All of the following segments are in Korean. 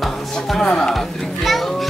아, 사탕 하나 드릴게요.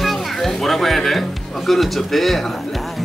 뭐라고 해야 돼? 아, 그렇죠. 그는 저배 하나 드릴게요.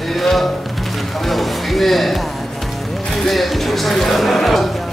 네, 감사합니다. 네, 축하합니다.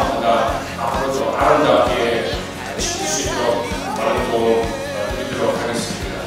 바다 앞으로 좀 아름답게 지킬 수 있도록 많은 도움 어, 드리도록 하겠습니다.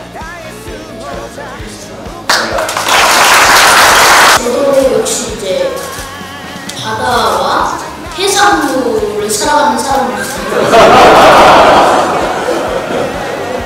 저도 역시 이제 바다와 해산물을 사랑하는 사람으로서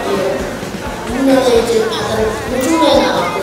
예, 우리나라 이제 바다를 보존해 나가고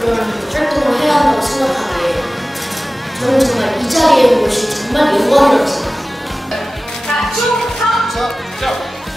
그런 활동을 해야 한다고 생각하기에 저는 So,